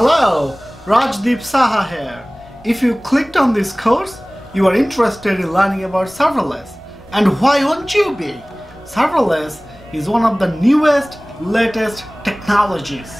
Hello, Rajdeep Saha here. If you clicked on this course, you are interested in learning about serverless. And why won't you be? Serverless is one of the newest, latest technologies.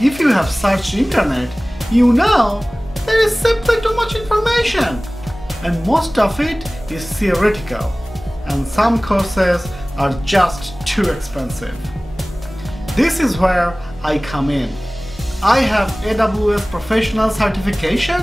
If you have searched the internet, you know there is simply too much information. And most of it is theoretical. And some courses are just too expensive. This is where I come in. I have AWS professional certification,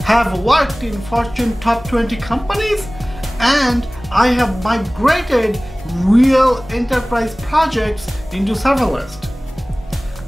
have worked in Fortune top 20 companies, and I have migrated real enterprise projects into serverless.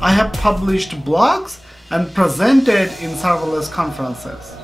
I have published blogs and presented in serverless conferences.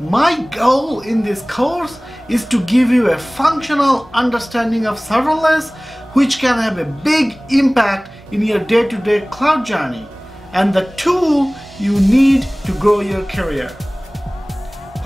My goal in this course is to give you a functional understanding of serverless which can have a big impact in your day-to-day -day cloud journey and the tool you need to grow your career.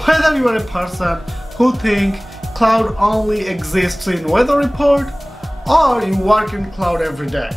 Whether you are a person who think cloud only exists in weather report or you work in cloud every day,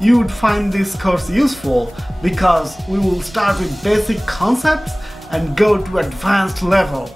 you would find this course useful because we will start with basic concepts and go to advanced level.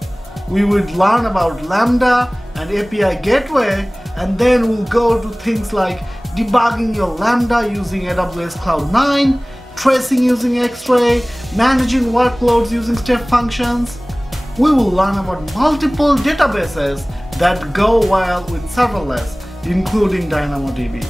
We would learn about Lambda and API Gateway and then we'll go to things like debugging your Lambda using AWS Cloud9, tracing using X-Ray, managing workloads using step functions. We will learn about multiple databases that go well with serverless, including DynamoDB.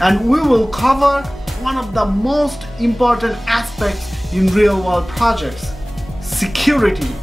And we will cover one of the most important aspects in real-world projects, security.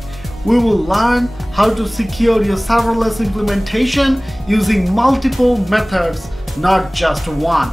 We will learn how to secure your serverless implementation using multiple methods not just one.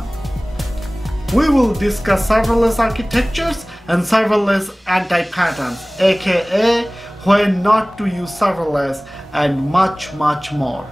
We will discuss serverless architectures and serverless anti-patterns, aka when not to use serverless and much much more.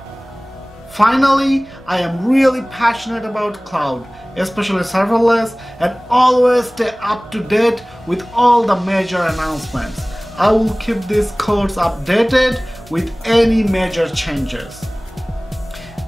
Finally, I am really passionate about cloud, especially serverless, and always stay up to date with all the major announcements. I will keep this course updated with any major changes.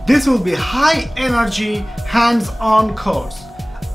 This will be high energy hands-on course.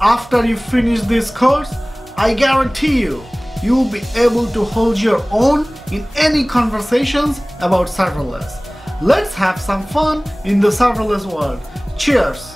After you finish this course, I guarantee you, you will be able to hold your own in any conversations about serverless. Let's have some fun in the serverless world. Cheers!